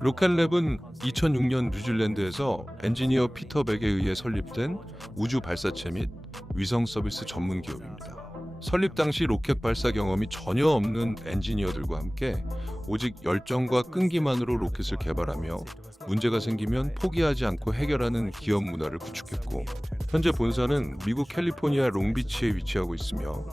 로켓랩은 2006년 뉴질랜드에서 엔지니어 피터 백에 의해 설립된 우주 발사체 및 위성 서비스 전문 기업입니다. 설립 당시 로켓 발사 경험이 전혀 없는 엔지니어들과 함께 오직 열정과 끈기만으로 로켓을 개발하며 문제가 생기면 포기하지 않고 해결하는 기업 문화를 구축했고 현재 본사는 미국 캘리포니아 롱비치에 위치하고 있으며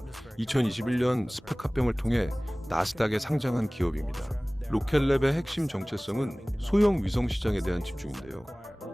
2021년 스펙 합병을 통해 나스닥에 상장한 기업입니다. 로켓랩의 핵심 정체성은 소형 위성 시장에 대한 집중인데요.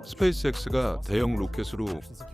스페이스X가 대형 로켓으로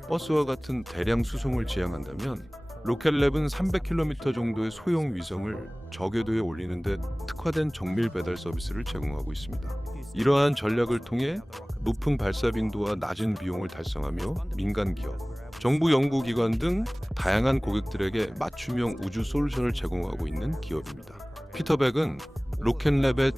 버스와 같은 대량 수송을 지향한다면 로켓랩은 300km 정도의 소형 위성을 저궤도에 올리는 데 특화된 정밀 배달 서비스를 제공하고 있습니다. 이러한 전략을 통해 높은 발사 빈도와 낮은 비용을 달성하며 민간 기업, 정부 연구기관 등 다양한 고객들에게 맞춤형 우주 솔루션을 제공하고 있는 기업입니다. 피터백은 로켓랩의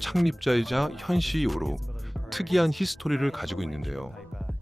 창립자이자 현 CEO로 특이한 히스토리를 가지고 있는데요.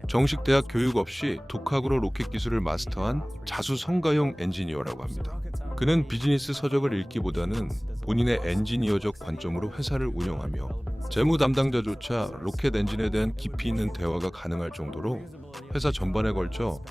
정식 대학 교육 없이 독학으로 로켓 기술을 마스터한 자수 성가형 엔지니어라고 합니다. 그는 비즈니스 서적을 읽기보다는 본인의 엔지니어적 관점으로 회사를 운영하며 재무 담당자조차 로켓 엔진에 대한 깊이 있는 대화가 가능할 정도로 회사 전반에 걸쳐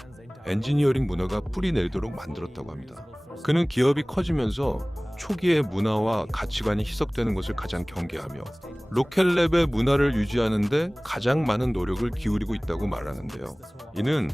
엔지니어링 문화가 뿌리 내리도록 만들었다고 합니다. 그는 기업이 커지면서 초기의 문화와 가치관이 희석되는 것을 가장 경계하며 로켓랩의 문화를 유지하는데 가장 많은 노력을 기울이고 있다고 말하는데요. 이는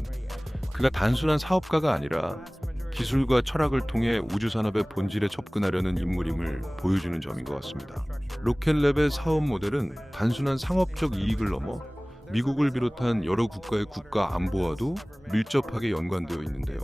그가 단순한 사업가가 아니라 기술과 철학을 통해 우주 산업의 본질에 접근하려는 인물임을 보여주는 점인 것 같습니다. 로켓랩의 사업 모델은 단순한 상업적 이익을 넘어 미국을 비롯한 여러 국가의 국가 안보와도 밀접하게 연관되어 있는데요.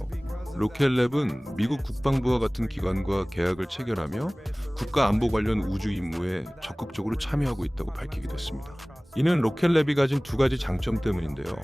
로켓랩은 미국 국방부와 같은 기관과 계약을 체결하며 국가 안보 관련 우주 임무에 적극적으로 참여하고 있다고 밝히기도 했습니다. 이는 로켓랩이 가진 두 가지 장점 때문인데요.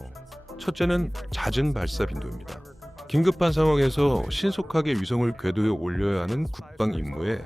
첫째는 잦은 발사 빈도입니다. 긴급한 상황에서 신속하게 위성을 궤도에 올려야 하는 국방 임무에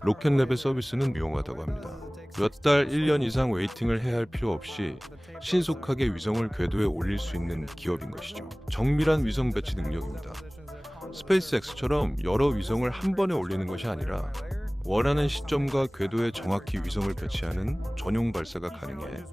로켓랩의 서비스는 유용하다고 합니다. 몇 달, 1년 이상 웨이팅을 해야 할 필요 없이 신속하게 위성을 궤도에 올릴 수 있는 기업인 것이죠. 정밀한 위성 배치 능력입니다. 스페이스X처럼 여러 위성을 한 번에 올리는 것이 아니라 원하는 시점과 궤도에 정확히 위성을 배치하는 전용 발사가 가능해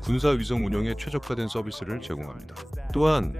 군사 위성 운영에 최적화된 서비스를 제공합니다. 또한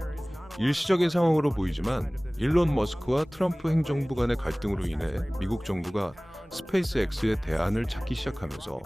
일시적인 상황으로 보이지만 일론 머스크와 트럼프 행정부 간의 갈등으로 인해 미국 정부가 스페이스X의 대안을 찾기 시작하면서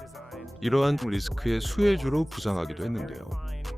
이러한 리스크의 수혜주로 부상하기도 했는데요.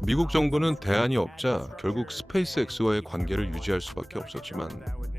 미국 정부는 대안이 없자 결국 스페이스X와의 관계를 유지할 수밖에 없었지만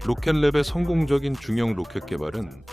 로켓랩의 성공적인 중형 로켓 개발은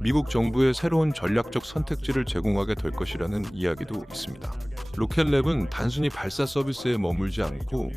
미국 정부의 새로운 전략적 선택지를 제공하게 될 것이라는 이야기도 있습니다. 로켓랩은 단순히 발사 서비스에 머물지 않고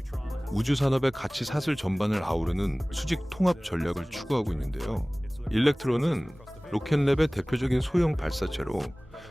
우주 산업의 가치 사슬 전반을 아우르는 수직 통합 전략을 추구하고 있는데요. 일렉트론은 로켓랩의 대표적인 소형 발사체로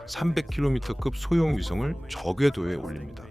300km급 소형 위성을 저궤도에 올립니다.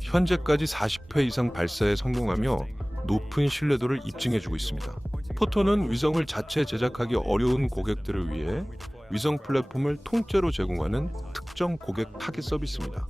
현재까지 40회 이상 발사에 성공하며 높은 신뢰도를 입증해주고 있습니다. 포토는 위성을 자체 제작하기 어려운 고객들을 위해 위성 플랫폼을 통째로 제공하는 특정 고객 타깃 서비스입니다.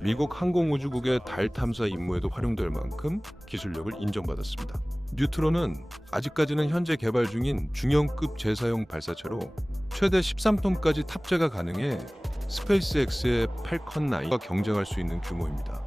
미국 항공우주국의 달 탐사 임무에도 활용될 만큼 기술력을 인정받았습니다. 뉴트론은 아직까지는 현재 개발 중인 중형급 제사용 발사체로 최대 13톤까지 탑재가 가능해 스페이스X의 펠컨 9과 경쟁할 수 있는 규모입니다.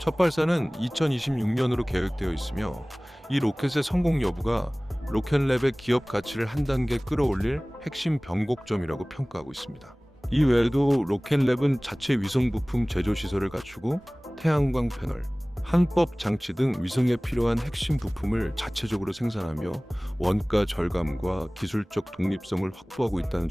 첫 발사는 2026년으로 계획되어 있으며 이 로켓의 성공 여부가 로켓랩의 기업 가치를 한 단계 끌어올릴 핵심 변곡점이라고 평가하고 있습니다. 이 외에도 로켓랩은 자체 위성 부품 제조 시설을 갖추고 태양광 패널, 한법 장치 등 위성에 필요한 핵심 부품을 자체적으로 생산하며 원가 절감과 기술적 독립성을 확보하고 있다는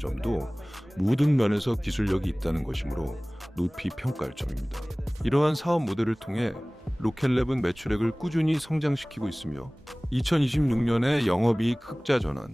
점도 모든 면에서 기술력이 있다는 것이므로 높이 평가할 점입니다. 이러한 사업 모델을 통해 로켓랩은 매출액을 꾸준히 성장시키고 있으며 2026년에 영업이익 흑자 전환,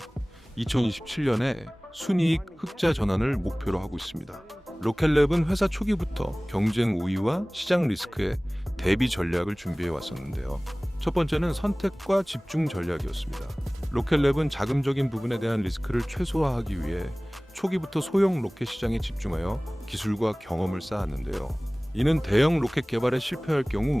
2027년에 순이익 흑자 전환을 목표로 하고 있습니다. 로켓랩은 회사 초기부터 경쟁 우위와 시장 리스크에 대비 전략을 준비해 왔었는데요. 첫 번째는 선택과 집중 전략이었습니다. 로켓랩은 자금적인 부분에 대한 리스크를 최소화하기 위해 초기부터 소형 로켓 시장에 집중하여 기술과 경험을 쌓았는데요. 이는 대형 로켓 개발에 실패할 경우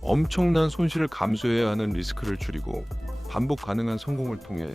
엄청난 손실을 감수해야 하는 리스크를 줄이고 반복 가능한 성공을 통해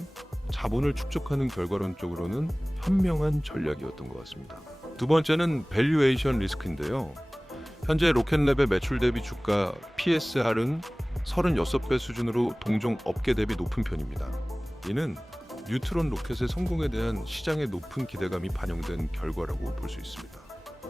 자본을 축적하는 결과론적으로는 현명한 전략이었던 것 같습니다. 두 번째는 밸류에이션 리스크인데요. 현재 로켓랩의 매출 대비 주가 PSR은 36배 수준으로 동종 업계 대비 높은 편입니다. 이는 뉴트론 로켓의 성공에 대한 시장의 높은 기대감이 반영된 결과라고 볼 수 있습니다.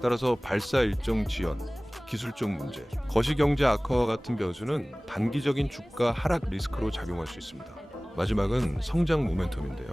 따라서 발사 일정 지연, 기술적 문제, 거시경제 악화와 같은 변수는 단기적인 주가 하락 리스크로 작용할 수 있습니다. 마지막은 성장 모멘텀인데요.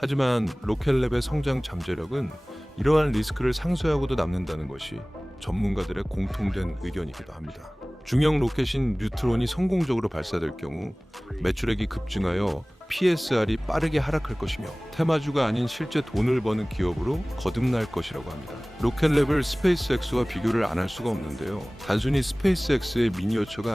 하지만 로켓랩의 성장 잠재력은 이러한 리스크를 상쇄하고도 남는다는 것이 전문가들의 공통된 의견이기도 합니다. 중형 로켓인 뉴트론이 성공적으로 발사될 경우 매출액이 급증하여 PSR이 빠르게 하락할 것이며 테마주가 아닌 실제 돈을 버는 기업으로 거듭날 것이라고 합니다. 로켓랩을 스페이스X와 비교를 안 할 수가 없는데요. 단순히 스페이스X의 미니어처가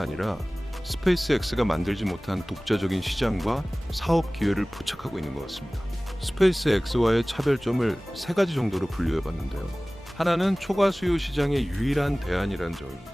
아니라 스페이스X가 만들지 못한 독자적인 시장과 사업 기회를 포착하고 있는 것 같습니다. 스페이스X와의 차별점을 세 가지 정도로 분류해 봤는데요. 하나는 초과 수요 시장의 유일한 대안이라는 점입니다.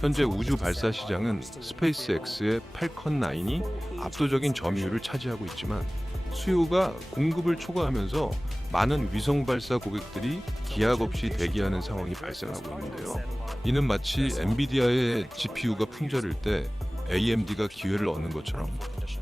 현재 우주 발사 시장은 스페이스X의 팔컨 9이 압도적인 점유율을 차지하고 있지만 수요가 공급을 초과하면서 많은 위성 발사 고객들이 기약 없이 대기하는 상황이 발생하고 있는데요. 이는 마치 엔비디아의 GPU가 품절일 때 AMD가 기회를 얻는 것처럼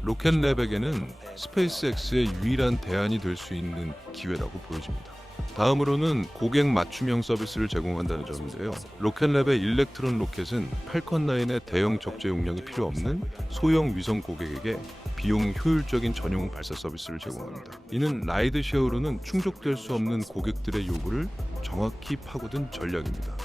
로켓랩에게는 스페이스X의 유일한 대안이 될 수 있는 기회라고 보여집니다. 다음으로는 고객 맞춤형 서비스를 제공한다는 점인데요. 로켓랩의 일렉트론 로켓은 팔컨 9의 대형 적재 용량이 필요 없는 소형 위성 고객에게 비용 효율적인 전용 발사 서비스를 제공합니다. 이는 라이드 쉐어로는 충족될 수 없는 고객들의 요구를 정확히 파고든 전략입니다.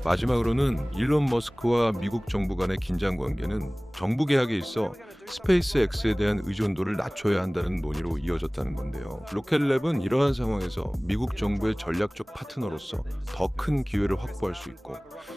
마지막으로는 일론 머스크와 미국 정부 간의 긴장 관계는 정부 계약에 있어 스페이스X에 대한 의존도를 낮춰야 한다는 논의로 이어졌다는 건데요. 로켓랩은 이러한 상황에서 미국 정부의 전략적 파트너로서 더 큰 기회를 확보할 수 있고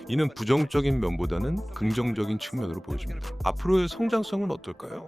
이는 부정적인 면보다는 긍정적인 측면으로 보여집니다. 앞으로의 성장성은 어떨까요?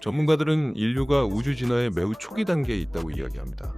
전문가들은 인류가 우주 진화의 매우 초기 단계에 있다고 이야기합니다.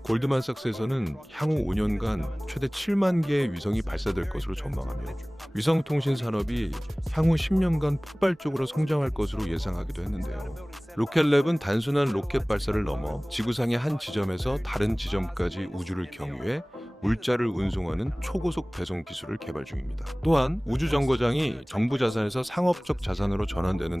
골드만삭스에서는 향후 5년간 최대 7만 개의 위성이 발사될 것으로 전망하며 위성 통신 산업이 향후 10년간 폭발적으로 성장할 것으로 예상하기도 했는데요. 로켓랩은 단순한 로켓 발사를 넘어 지구상의 한 지점에서 다른 지점까지 우주를 경유해 물자를 운송하는 초고속 배송 기술을 개발 중입니다. 또한 우주 정거장이 정부 자산에서 상업적 자산으로 전환되는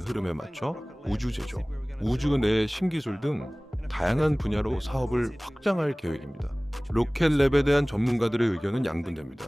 흐름에 맞춰 우주 제조, 우주 내 신기술 등 다양한 분야로 사업을 확장할 계획입니다. 로켓랩에 대한 전문가들의 의견은 양분됩니다.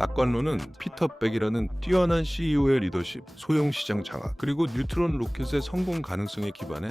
낙관론은 피터 백이라는 뛰어난 CEO의 리더십, 소형 시장 장악, 그리고 뉴트론 로켓의 성공 가능성에 기반해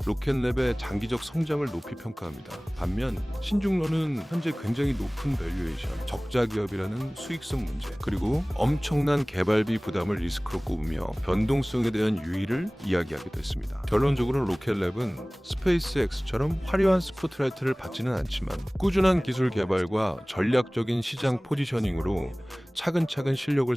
로켓랩의 장기적 성장을 높이 평가합니다. 반면 신중론은 현재 굉장히 높은 밸류에이션, 적자 기업이라는 수익성 문제, 그리고 엄청난 개발비 부담을 리스크로 꼽으며 변동성에 대한 유의를 이야기하기도 했습니다. 결론적으로 로켓랩은 스페이스X처럼 화려한 스포트라이트를 받지는 않지만 꾸준한 기술 개발과 전략적인 시장 포지셔닝으로 차근차근 실력을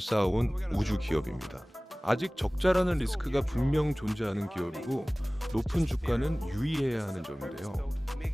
쌓아온 우주 기업입니다. 아직 적자라는 리스크가 분명 존재하는 기업이고 높은 주가는 유의해야 하는 점인데요.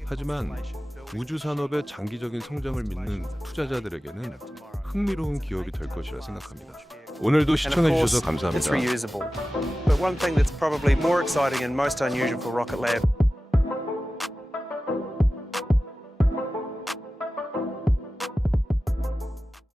하지만 우주 산업의 장기적인 성장을 믿는 투자자들에게는 흥미로운 기업이 될 것이라 생각합니다. 오늘도 시청해 주셔서 감사합니다.